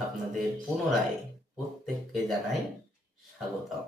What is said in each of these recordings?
আপনাদের পুনরায় প্রত্যেককে জানাই স্বাগত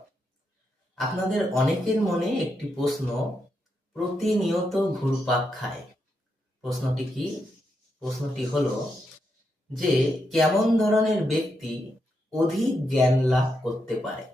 আপনাদের অনেকের মনে একটি প্রশ্ন, প্রতিনিয়ত ঘুরপাক খায়। প্রশ্নটি কি? প্রশ্নটি হলো যে, কেমন ধরনের ব্যক্তি অধিক জ্ঞান লাভ করতে পারে?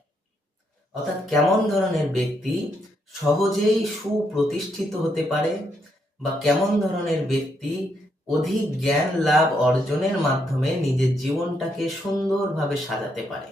অর্থাৎ কেমন ধরনের ব্যক্তি সহজেই সুপ্রতিষ্ঠিত হতে পারে বা কেমন ধরনের ব্যক্তি অধিক জ্ঞান, লাভ অর্জনের মাধ্যমে নিজের জীবনটাকে সুন্দরভাবে সাজাতে পারে।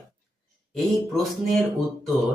এই প্রশ্নের উত্তর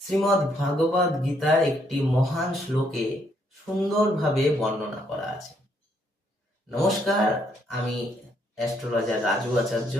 শ্রীমদ্ ভাগবত গীতার একটি মহান শ্লোকে সুন্দরভাবে বর্ণনা করা আছে। নমস্কার, আমি অ্যাস্ট্রোলজার রাজু আচার্য।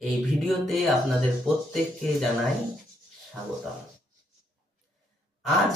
এই ভিডিওতে আপনাদের প্রত্যেককে জানাই স্বাগতম। আজ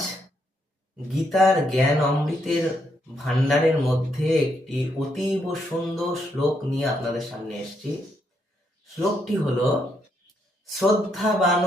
গীতার জ্ঞান অমৃতের ভান্ডারের মধ্যে একটি অতীব সুন্দর শ্লোক নিয়ে আপনাদের সামনে এসছি। শ্লোকটি হল, শ্রদ্ধাবান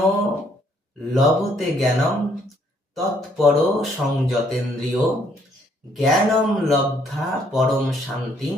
লভতে জ্ঞানম, তৎপর সংযতেন্দ্রিয়, জ্ঞানম লব্ধা পরম শান্তি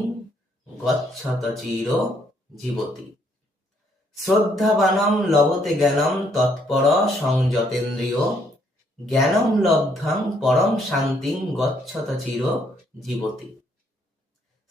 গচ্ছত চির জীবতি। শ্রদ্ধাবানম লভতে জ্ঞানম, তৎপর সংযতেন্দ্রিয় জ্ঞানম লব্ধাং পরম শান্তিং গচ্ছত চির জীবতি।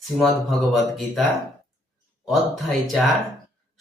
শ্রীমদ্ ভগবদ গীতা, অধ্যায় চার,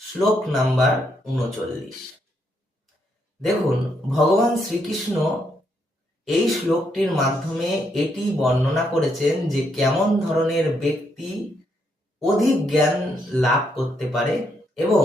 শ্লোক নাম্বার উনচল্লিশ। দেখুন, ভগবান শ্রীকৃষ্ণ এই শ্লোকটির মাধ্যমে এটি বর্ণনা করেছেন যে কেমন ধরনের ব্যক্তি অধিক জ্ঞান লাভ করতে পারে এবং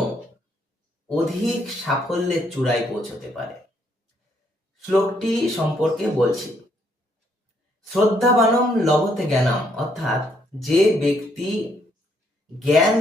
অধিক সাফল্যের চূড়ায় পৌঁছতে পারে। শ্লোকটি সম্পর্কে বলছি। শ্রদ্ধাবানম লভতে জ্ঞানম, অর্থাৎ যে ব্যক্তি জ্ঞান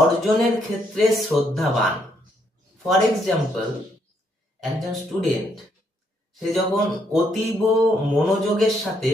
অর্জনের ক্ষেত্রে শ্রদ্ধাবান, ফর এক্সাম্পল, একজন স্টুডেন্ট, সে যখন অতীব মনোযোগের সাথে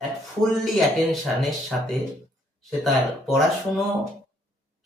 এক ফুললি অ্যাটেনশনের সাথে সে তার পড়াশুনো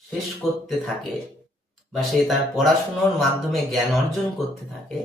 শেষ করতে থাকে বা সে তার পড়াশুনোর মাধ্যমে জ্ঞান অর্জন করতে থাকে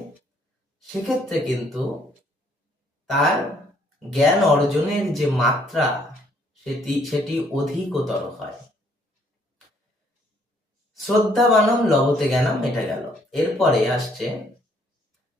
সেক্ষেত্রে কিন্তু তার জ্ঞান অর্জনের যে মাত্রা, সেটি সেটি অধিকতর হয়। শ্রদ্ধাবানম লবতে জ্ঞানম এটা গেল। এরপরে আসছে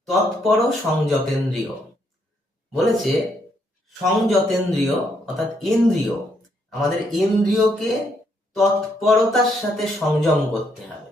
তৎপর সংযতেন্দ্রিয়। বলেছে সংযতেন্দ্রিয় অর্থাৎ ইন্দ্রিয়, আমাদের ইন্দ্রিয়কে তৎপরতার সাথে সংযম করতে হবে।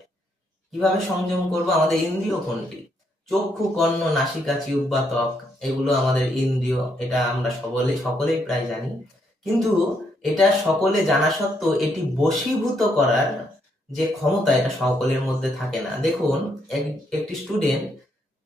কীভাবে সংযম করব? আমাদের ইন্দ্রিয় কোনটি? চক্ষু, কর্ণ, নাসিকা জিহ্বা ত্বক, এগুলো আমাদের ইন্দ্রিয়, এটা আমরা সকলে সকলেই প্রায় জানি। কিন্তু এটা সকলে জানা সত্ত্বেও এটি বশীভূত করার যে ক্ষমতা এটা সকলের মধ্যে থাকে না। দেখুন, এক- একটি স্টুডেন্ট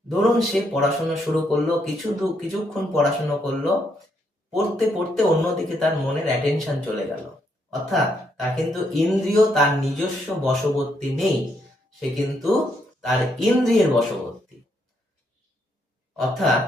ধরুন সে পড়াশোনা শুরু করল, কিছু কিছুক্ষণ পড়াশোনা করল, পড়তে পড়তে অন্যদিকে তার মনের অ্যাটেনশন চলে গেল। অর্থাৎ তার কিন্তু ইন্দ্রিয় তার নিজস্ব বশবর্তী নেই। সে কিন্তু তার ইন্দ্রিয়ের বশবর্তী। অর্থাৎ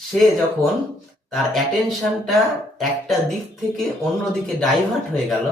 সে যখন তার অ্যাটেনশনটা একটা দিক থেকে অন্য দিকে ডাইভার্ট হয়ে গেল,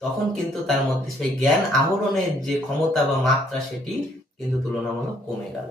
তখন কিন্তু তার মধ্যে সেই জ্ঞান আহরণের যে ক্ষমতা বা মাত্রা সেটি কিন্তু তুলনামূলক কমে গেল।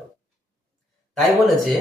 তাই বলেছে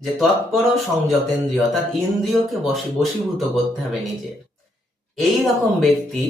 যে তৎপর সংযতেন্দ্রিয়, অর্থাৎ ইন্দ্রিয়কে বশী, বশীভূত করতে হবে নিজে। এই রকম ব্যক্তি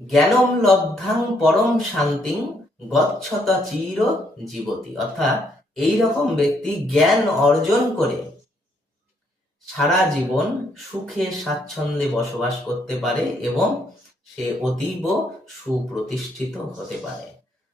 জ্ঞানম লব্ধাং পরম শান্তিং গচ্ছতা চির জীবতি। অর্থাৎ এই রকম ব্যক্তি জ্ঞান অর্জন করে সারা জীবন সুখে স্বাচ্ছন্দ্যে বসবাস করতে পারে এবং সে অতীব সুপ্রতিষ্ঠিত হতে পারে।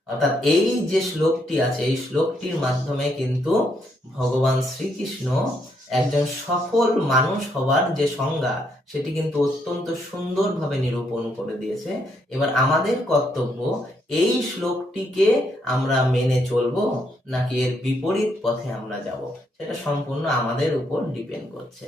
অর্থাৎ এই যে শ্লোকটি আছে, এই শ্লোকটির মাধ্যমে কিন্তু ভগবান শ্রীকৃষ্ণ একজন সফল মানুষ হওয়ার যে সংজ্ঞা, সেটি কিন্তু অত্যন্ত সুন্দরভাবে নিরূপণ করে দিয়েছে। এবার আমাদের কর্তব্য, এই শ্লোকটিকে আমরা মেনে চলবো নাকি এর বিপরীত পথে আমরা যাব? সেটা সম্পূর্ণ আমাদের উপর ডিপেন্ড করছে।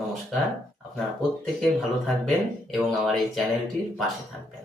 নমস্কার, আপনারা প্রত্যেকে ভালো থাকবেন এবং আমার এই চ্যানেলটির পাশে থাকবেন।